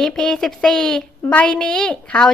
EP 14 ใบนี้เข้า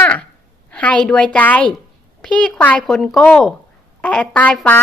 7285 ให้ด้วยใจ พี่ควายคนโก้แอดใต้ฟ้า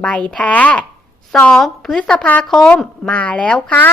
ใบแท้ 2 พฤษภาคมมาแล้วค่ะ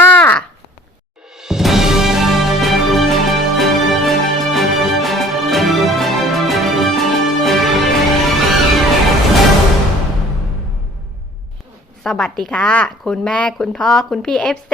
สวัสดีค่ะ คุณแม่คุณพ่อคุณพี่ FC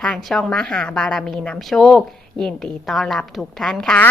ทางช่องมหาบารมีนำโชค ยินดีต้อนรับทุกท่านค่ะ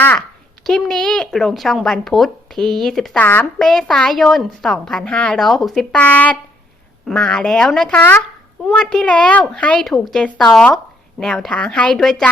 คลิปนี้ลงช่องวันพุธที่ 23 เมษายน 2568 มาแล้วนะคะงวดที่แล้วให้ถูก 72 แนวทางให้ด้วยใจ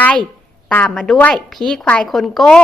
ตามมาด้วยพี่ควายคนโก้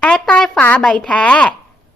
แอดใต้ฟ้าใบแท้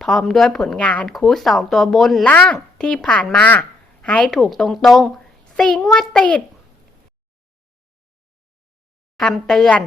พร้อมด้วยผลงานคู่สองตัวบนล่างที่ผ่านมา ให้ถูกตรงๆ สี่งวดติด คำเตือน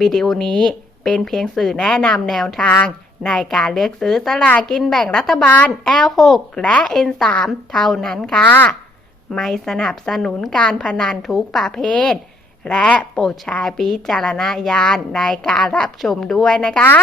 วิดีโอนี้เป็นเพียงสื่อแนะนำแนวทาง ในการเลือกซื้อสลากินแบ่งรัฐบาล L6 และ N3 เท่านั้นค่ะ ไม่สนับสนุนการพนันทุกประเภท และโปรดใช้วิจารณญาณในการรับชมด้วยนะคะ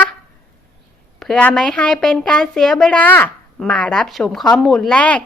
เพื่อไม่ให้เป็นการเสียเวลา มารับชมข้อมูลแรก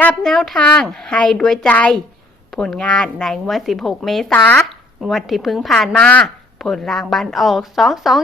กับแนวทางให้ด้วยใจ ผลงานในงวด16 เมษายน งวดที่เพิ่งผ่านมา ผลรางบัลออก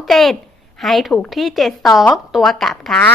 227 ให้ถูกที่ 72 ตัวกลับค่ะ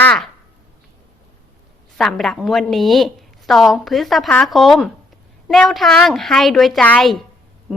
สำหรับงวดนี้ 2 พฤษภาคม แนวทางให้ด้วยใจ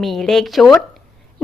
มีเลขชุด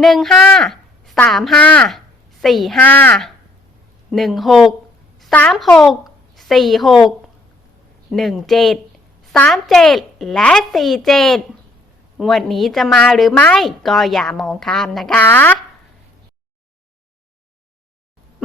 15 35 45 16 36 46 17 37 และ 47 งวดนี้จะมาหรือไม่ ก็อย่ามองข้ามนะคะ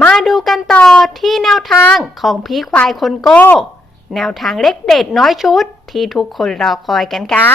มาดูกันต่อที่แนวทางของพี่ควายคนโก้ แนวทางเล็กเด็ดน้อยชุดที่ทุกคนรอคอยกันค่ะ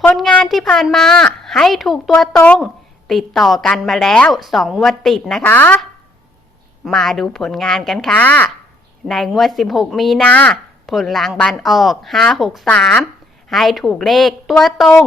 ผลงานที่ผ่านมาให้ถูกตัวตรง ติดต่อกันมาแล้ว2งวดติดนะคะ มาดูผลงานกันค่ะ ในงวด 16 มีนาผลรางบัลออก 563 ให้ถูกเลขตัวตรง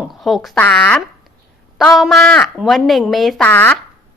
63 ต่อมางวด1เมษา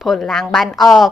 ผลรางบัลออก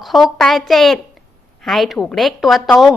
687 ให้ถูกเลขตัวตรง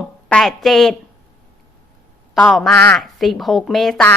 87 ต่อมา 16 เมษา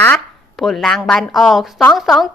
ผลรางบัลออก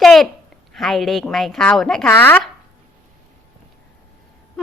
227 ให้เลขไม่เข้านะคะ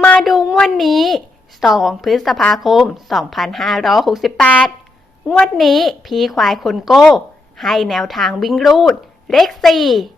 มาดูวดนี้ 2 พฤษภาคม 2568 งวดนี้พี่ควายคนโก้ ให้แนวทางวิ่งรูด เลข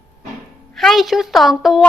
4 ให้ชุด 2 ตัว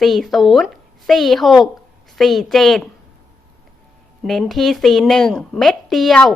40 46 47 เน้นที่ 41 เม็ดเดียว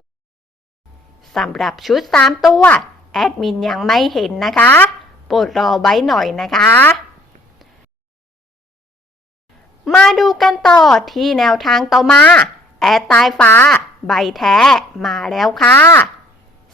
สำหรับชุด 3 ตัว แอดมินยังไม่เห็นนะคะ โปรดรอไว้หน่อยนะคะ มาดูกันต่อที่แนวทางต่อมา แอดตายฟ้า ใบแท้มาแล้วค่ะ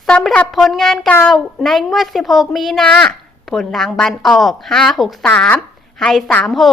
สำหรับผลงานเก่าในงวด 16 มีนา ผลรางบัลออก 563 ให้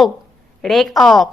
36 เลขออก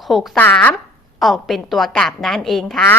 63 ออกเป็นตัวกลับนั่นเองค่ะ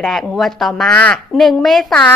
และงวดต่อมา 1 เมษา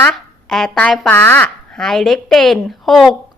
แอดตายฟ้า ให้เลขเด่น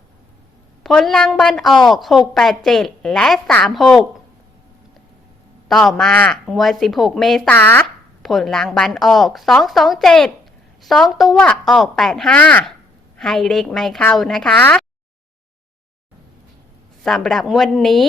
6 ผลรางบัลออก 687 และ 36 ต่อมางวด 16 เมษา ผลรางบัลออก 227 2ตัวออก 85 ให้เลขไม่เข้านะคะสำหรับงวดนี้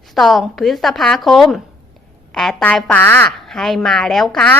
2 พฤษภาคม แอดตายฟ้าให้มาแล้วค่ะ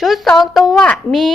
ชุด 2 ตัวมี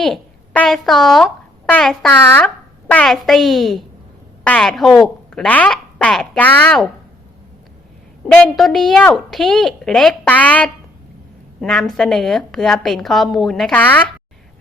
82 83 84 86 และ 89 เด่นตัวเดียวที่เลข 8นำเสนอเพื่อเป็นข้อมูลนะคะ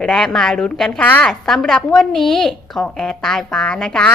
และมาลุ้นกันค่ะสำหรับงวดนี้ของแอร์ตายฟ้านะคะ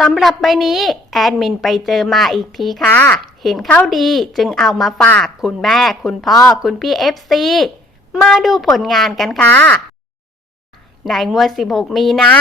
สำหรับใบนี้แอดมินไปเจอมาอีกทีค่ะ เห็นเข้าดีจึงเอามาฝากคุณแม่ คุณพ่อ คุณพี่ FC มาดูผลงานกันค่ะ ในงวด 16 มีนา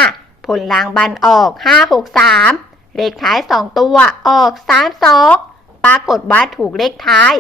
ผลรางบัลออก 563 เลขท้าย 2 ตัวออก 32 ปรากฏว่าถูกเลขท้าย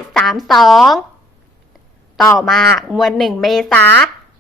32 ต่อมางวด1เมษา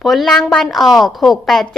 ผลรางบัลออก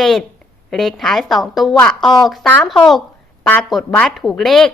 687 เลขท้าย 2 ตัวออก 36 ปรากฏว่าถูกเลข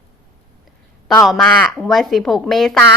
87 ต่อมาวัน16 เมษา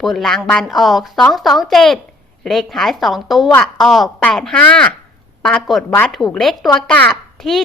ผลรางบัลออก 227 เลขท้าย 2 ตัวออก 85 ปรากฏว่าถูกเลขตัวกลับที่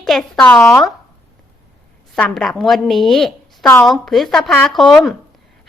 72 สำหรับงวดนี้ 2 พฤษภาคม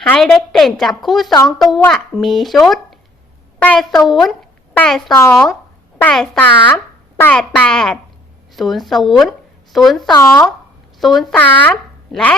ให้เลขเด่นจับคู่ 2 ตัวมีชุด 80 82 83 88 00 02 03 และ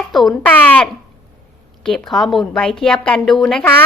08 เก็บข้อมูลไว้เทียบกันดูนะคะ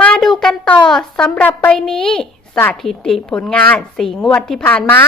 มาดูกันต่อสำหรับใบนี้สถิติผลงานสีงวดที่ผ่านมา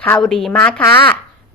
เข้าดีมากค่ะ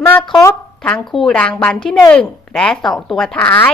มาครบทั้งคู่รางบัลที่ 1 และ 2 ตัวท้าย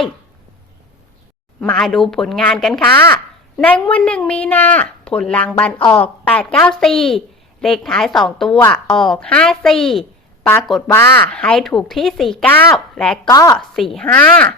มาดูผลงานกันค่ะ ในวันหนึ่งมีนา ผลรางบัลออก 894 เลขท้าย 2 ตัวออก 54 ปรากฏว่าให้ถูกที่ 49 และก็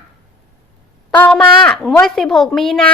45 ต่อมางวด 16 มีนา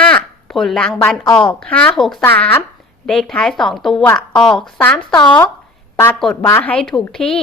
ผลรางบัลออก 563 เลขท้าย 2 ตัวออก 32 ปรากฏว่าให้ถูกที่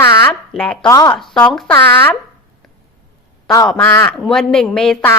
63 และก็ 23 ต่อมางวด 1 เมษา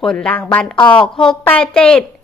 ผลรางบัลออก 687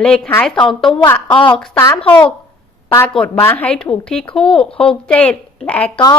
เลขท้าย2ตัวออก36ปรากฏว่าให้ถูกที่คู่67และก็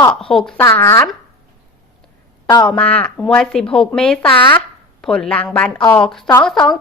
63ต่อมางวด16เมษาผลรางบัลออก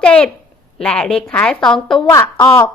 227และเลขท้าย2ตัวออก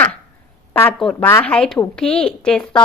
85ปรากฏว่าให้ถูกที่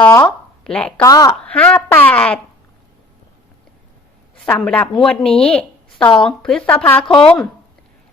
72และก็58สำหรับงวดนี้ 2 พฤษภาคม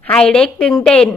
ให้เลขดึงเด่น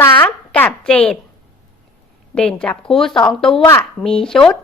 3 กับ 7 เด่นจับคู่ 2 ตัว มีชุด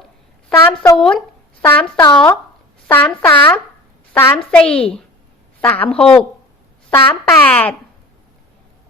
30 32 33 34 36 38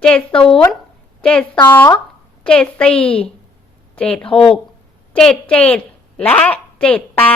70 72 74 76 77 และ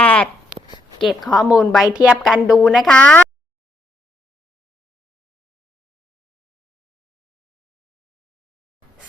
78 เก็บข้อมูลไว้เทียบกันดูนะคะ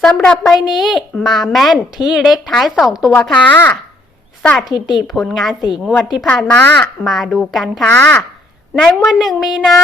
สำหรับใบนี้มาแม่นที่เลขท้าย 2 ตัวค่ะสถิติผลงานสีงวดที่ผ่านมา มาดูกันค่ะ ในงวดหนึ่งมีนา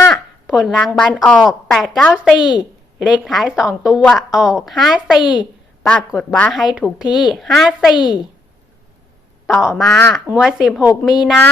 ผลรางบัลออก 894 เลขท้าย 2 ตัวออก 54 ปรากฏว่าให้ถูกที่ 54 ต่อมางวด 16 มีนา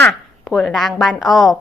ผลรางบัลออก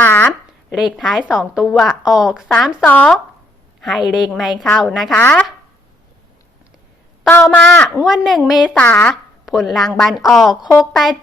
563 เลขท้าย 2 ตัวออก 32 ให้เลขไม่เข้านะคะ ต่อมางวด1เมษาผลรางบัลออก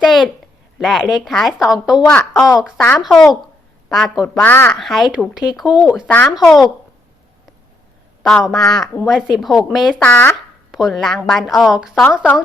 687และเลขท้าย2ตัวออก36ปรากฏว่าให้ถูกที่คู่36ต่อมางวด16เมษาผลรางบัลออก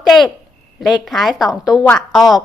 227เลขท้าย2ตัวออก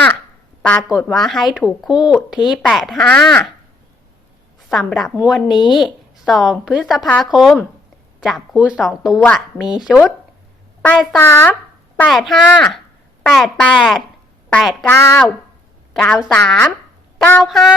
85ปรากฏว่าให้ถูกคู่ที่85สำหรับงวดนี้ 2 พฤษภาคม จับคู่ 2 ตัวมีชุด แปดสามแปดห้าแปดแปดแปดเก้าเก้าสามเก้าห้า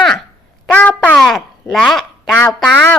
เก้าแปดและเก้าเก้า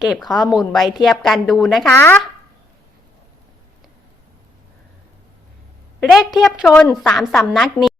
เก็บข้อมูลไว้เทียบกันดูนะคะ เลขเทียบชนสามสำนักนี้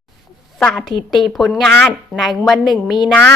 สถิติผลงานในวันหนึ่งมีนา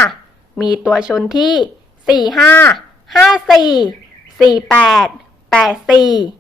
มีตัวชนที่ 4 5 5 4 4 8 8 4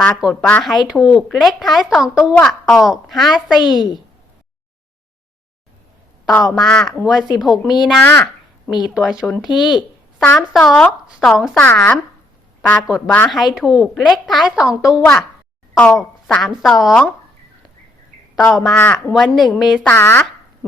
ปรากฏว่าให้ถูกเลขท้าย 2 ตัวออก 54 ต่อมางวด 16 มีนา มีตัวชนที่ 32 23 ปรากฏว่าให้ถูกเลขท้าย 2 ตัว ออก 32 ต่อมางวด 1 เมษา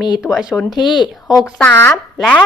มีตัวชนที่ 63 และ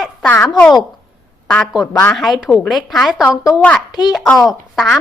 36 ปรากฏว่าให้ถูกเลขท้าย 2 ตัวที่ออก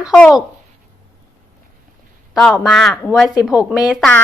36 ต่อมางวด 16 เมษา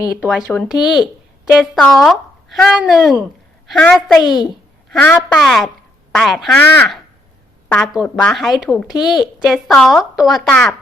มีตัวชนที่ 72 51 54 58 85 ปรากฏว่าให้ถูกที่ 72 ตัวกลับ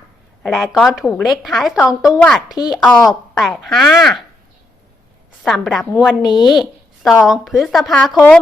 และก็ถูกเลขท้าย 2 ตัวที่ออก 85 สำหรับงวดนี้ 2 พฤษภาคม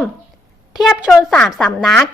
เทียบชน 3 สำนัก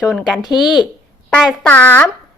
ชนกันที่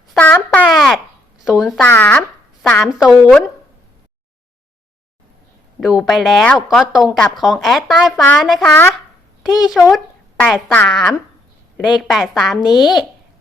83 38 03 30 ดูไปแล้วก็ตรงกับของแอดใต้ฟ้านะคะ ที่ชุด 83 เลข 83 นี้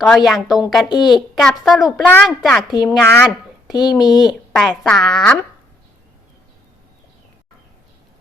ก็ยังตรงกันอีกกับสรุปร่างจากทีมงานที่มี 83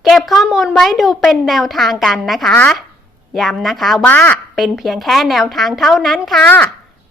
เก็บข้อมูลไว้ดูเป็นแนวทางกันนะคะ ย้ำนะคะว่าเป็นเพียงแค่แนวทางเท่านั้นค่ะ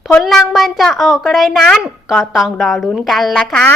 ผลรางวัลจะออกอะไรนั้น ก็ต้องรอลุ้นกันละค่ะ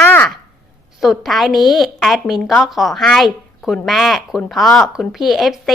สุดท้ายนี้แอดมินก็ขอให้ คุณแม่ คุณพ่อ คุณพี่ FC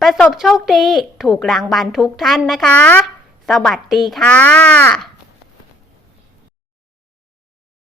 ประสบโชคดี ถูกรางวัลทุกท่านนะคะ สวัสดีค่ะ